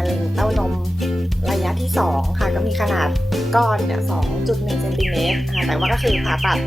ะเร็งเต้านมระยะที่ 2 ค่ะ ก็มีขนาดก้อนเนี่ย2.1เซนติเมตรค่ะแต่ว่าก็คือผ่าตัด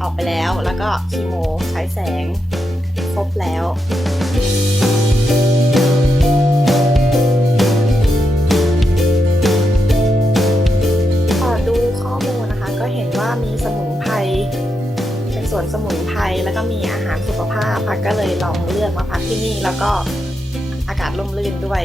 ออกไปแล้ว แล้วก็คีโมใช้แสงครบแล้วพอดูข้อมูลนะคะ ก็เห็นว่ามีสมุนไพรเป็นสวนสมุนไพรแล้วก็มีอาหารสุขภาพค่ะก็เลยลองเลือกมาพักที่นี่แล้วก็อากาศร่มรื่นด้วย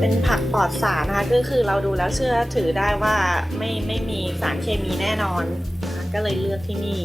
เป็นผักปลอดสารนะคะ ก็คือเราดูแล้วเชื่อถือได้ว่าไม่ไม่มีสารเคมีแน่นอนนะคะก็เลยเลือกที่นี่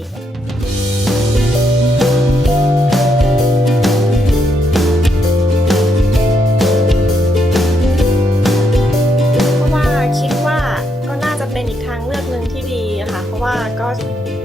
เพราะว่าคิดว่าก็น่าจะเป็นอีกทางเลือกหนึ่งที่ดีอะคะเพราะว่าก็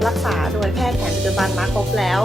รักษาโดยแพทย์แผนปัจจุบันมาครบแล้ว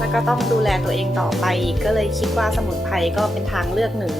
แล้วก็ต้องดูแลตัวเองต่อไปอีกก็เลยคิดว่าสมุนไพรก็เป็นทางเลือกหนึ่ง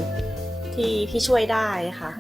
ที่ที่ช่วยได้ค่ะ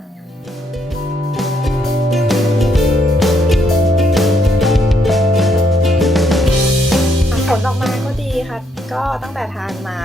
ผลออกมาก็ดีค่ะ ก็ตั้งแต่ทานมา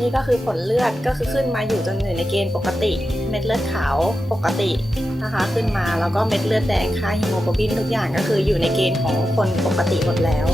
นี่ก็คือผลเลือดก็คือขึ้นมาอยู่จนอยู่ในเกณฑ์ปกติ เม็ดเลือดขาวปกตินะคะ ขึ้นมาแล้วก็เม็ดเลือดแดงค่าฮีโมโกลบินทุกอย่างก็คืออยู่ในเกณฑ์ของคนปกติหมดแล้ว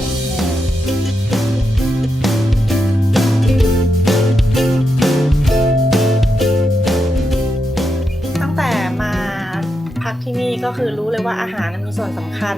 ที่นี่ก็คือรู้เลยว่าอาหารมีส่วนสำคัญ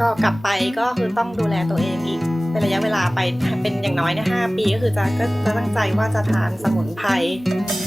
ก็กลับไปก็คือต้องดูแลตัวเองอีกเป็นระยะเวลาไปเป็นอย่างน้อยเนี่ยห้าปีก็คือจะก็จะตั้งใจว่าจะทานสมุนไพร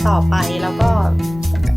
ต่อไปแล้วก็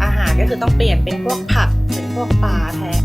อาหารก็คือต้องเปลี่ยนเป็นพวกผักเป็นพวกปลาแทน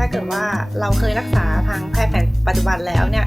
ถ้าเกิดว่าเราเคยรักษาทางแพทย์แผนปัจจุบันแล้วเนี่ย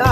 ก็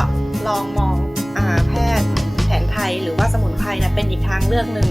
ลองมองอาแพทย์แผนไทยหรือว่าสมุนไพรเนี่ยเป็นอีกทางเลือกหนึ่ง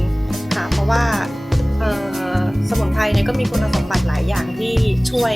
ค่ะ เพราะว่าสมุนไพรเนี่ยก็มีคุณสมบัติหลายอย่างที่ช่วย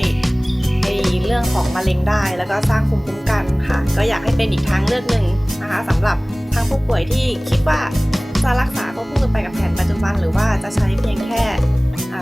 ในเรื่องของมะเร็งได้ แล้วก็สร้างภูมิคุ้มกันค่ะ ก็อยากให้เป็นอีกทางเลือกหนึ่งนะคะสำหรับทางผู้ป่วยที่คิดว่าจะรักษาควบคู่ไปกับแผนปัจจุบัน หรือว่าจะใช้เพียงแค่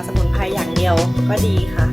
สมุนไพรอย่างเดียวก็ดีค่ะ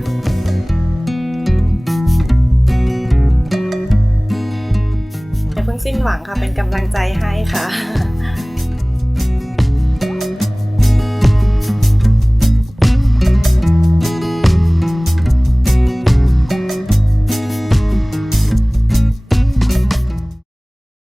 หวังค่ะ เป็นกำลังใจให้ค่ะ